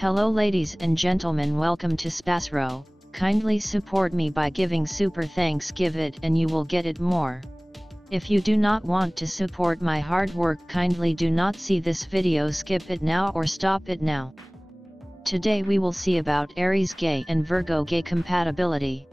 Hello ladies and gentlemen welcome to Spasro, kindly support me by giving super thanks give it and you will get it more. If you do not want to support my hard work kindly do not see this video skip it now or stop it now. Today we will see about Aries gay and Virgo gay compatibility.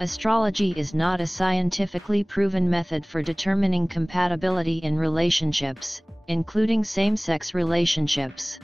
Astrology is not a scientifically proven method for determining compatibility in relationships, including same-sex relationships.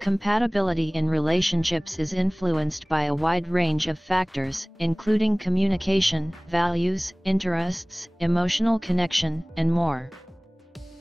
Compatibility in relationships is influenced by a wide range of factors, including communication, values, interests, emotional connection, and more.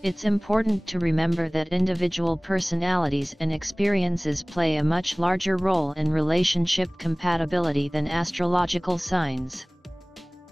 It's important to remember that individual personalities and experiences play a much larger role in relationship compatibility than astrological signs.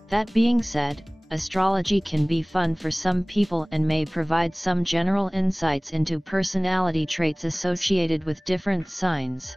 That being said, astrology can be fun for some people and may provide some general insights into personality traits associated with different signs.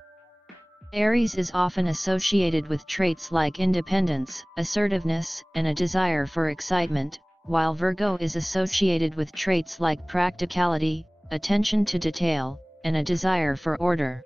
Aries is often associated with traits like independence, assertiveness, and a desire for excitement, while Virgo is associated with traits like practicality, attention to detail, and a desire for order.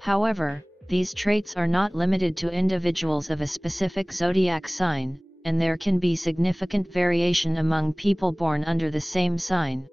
However, these traits are not limited to individuals of a specific zodiac sign, and there can be significant variation among people born under the same sign.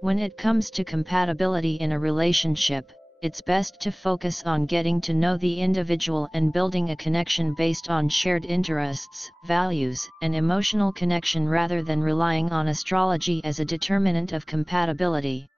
When it comes to compatibility in a relationship, it's best to focus on getting to know the individual and building a connection based on shared interests, values, and emotional connection rather than relying on astrology as a determinant of compatibility.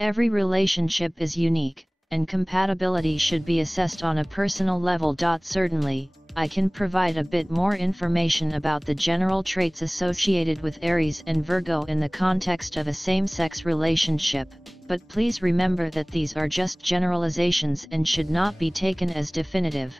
Every relationship is unique, and compatibility should be assessed on a personal level. Certainly, I can provide a bit more information about the general traits associated with Aries and Virgo in the context of a same-sex relationship, but please remember that these are just generalizations and should not be taken as definitive.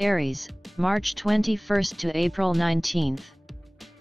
Aries, March 21 to April 19.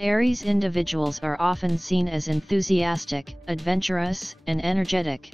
Aries individuals are often seen as enthusiastic, adventurous, and energetic.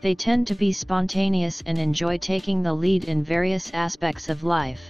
They tend to be spontaneous and enjoy taking the lead in various aspects of life.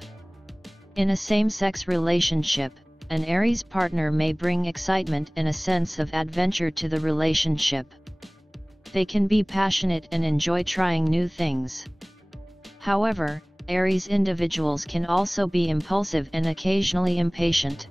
In a same-sex relationship, an Aries partner may bring excitement and a sense of adventure to the relationship. They can be passionate and enjoy trying new things. However, Aries individuals can also be impulsive and occasionally impatient.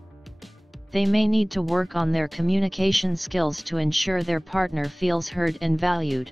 They may need to work on their communication skills to ensure their partner feels heard and valued.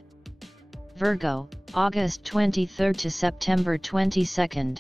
Virgo, August 23 to September 22.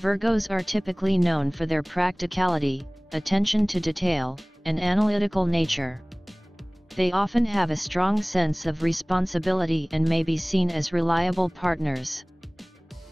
Virgos are typically known for their practicality, attention to detail, and analytical nature. They often have a strong sense of responsibility and may be seen as reliable partners.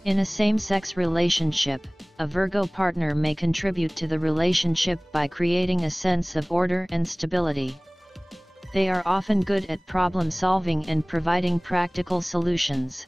In a same-sex relationship, a Virgo partner may contribute to the relationship by creating a sense of order and stability. They are often good at problem solving and providing practical solutions.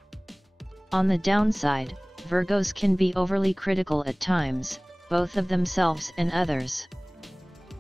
On the downside, Virgos can be overly critical at times, both of themselves and others.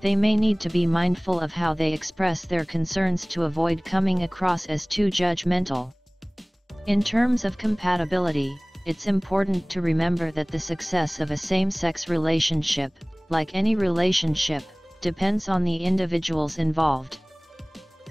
They may need to be mindful of how they express their concerns to avoid coming across as too judgmental. In terms of compatibility, it's important to remember that the success of a same-sex relationship, like any relationship, depends on the individuals involved.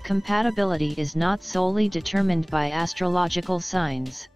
Compatibility is not solely determined by astrological signs.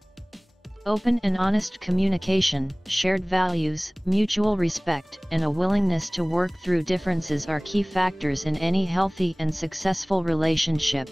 Open and honest communication, shared values, mutual respect, and a willingness to work through differences are key factors in any healthy and successful relationship.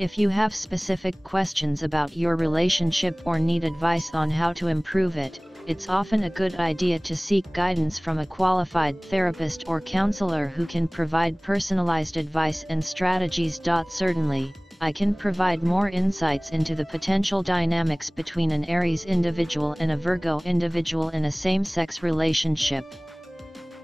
If you have specific questions about your relationship or need advice on how to improve it, it's often a good idea to seek guidance from a qualified therapist or counselor who can provide personalized advice and strategies. Certainly, I can provide more insights into the potential dynamics between an Aries individual and a Virgo individual in a same-sex relationship.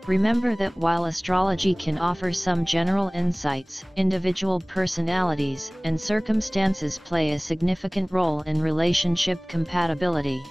Remember that while astrology can offer some general insights, individual personalities and circumstances play a significant role in relationship compatibility.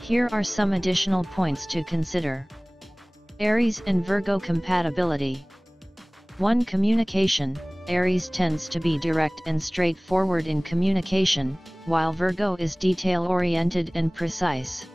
Here are some additional points to consider. Aries and Virgo compatibility. 1. Communication Aries tends to be direct and straightforward in communication, while Virgo is detail-oriented and precise.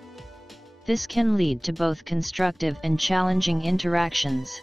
This can lead to both constructive and challenging interactions.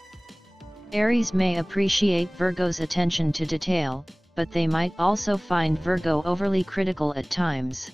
Aries may appreciate Virgo's attention to detail, but they might also find Virgo overly critical at times.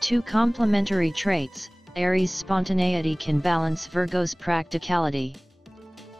Two complementary traits, Aries spontaneity can balance Virgo's practicality.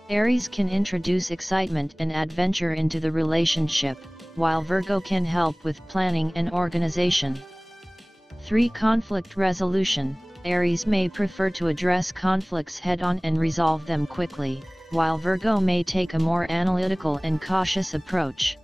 Aries can introduce excitement and adventure into the relationship, while Virgo can help with planning and organization. 3. Conflict resolution Aries may prefer to address conflicts head-on and resolve them quickly, while Virgo may take a more analytical and cautious approach.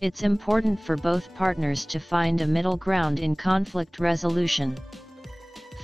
It's important for both partners to find a middle ground in conflict resolution.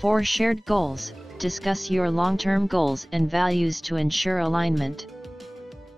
4. Shared goals Discuss your long-term goals and values to ensure alignment.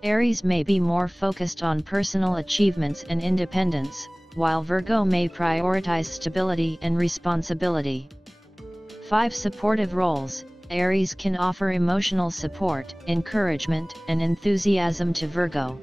Aries may be more focused on personal achievements and independence, while Virgo may prioritize stability and responsibility. 5. Supportive roles Aries can offer emotional support, encouragement, and enthusiasm to Virgo.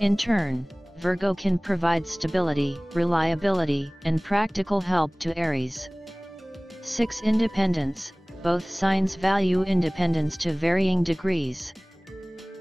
In turn, Virgo can provide stability, reliability, and practical help to Aries. 6. Independence Both signs value independence to varying degrees.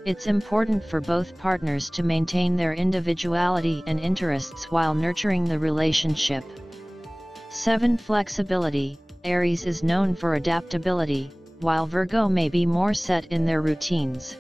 It's important for both partners to maintain their individuality and interests while nurturing the relationship. 7. Flexibility Aries is known for adaptability, while Virgo may be more set in their routines.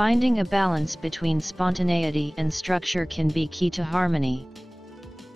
Finding a balance between spontaneity and structure can be key to harmony.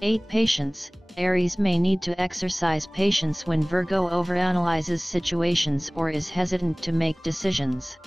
8. Patience Aries may need to exercise patience when Virgo overanalyzes situations or is hesitant to make decisions.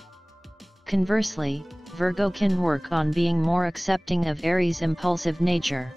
Conversely, Virgo can work on being more accepting of Aries' impulsive nature.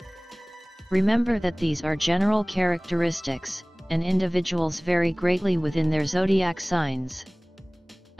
Remember that these are general characteristics, and individuals vary greatly within their zodiac signs.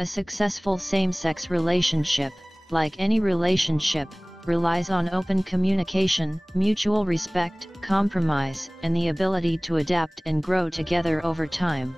A successful same-sex relationship, like any relationship, relies on open communication, mutual respect, compromise, and the ability to adapt and grow together over time.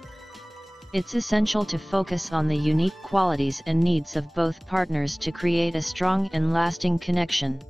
It's essential to focus on the unique qualities and needs of both partners to create a strong and lasting connection.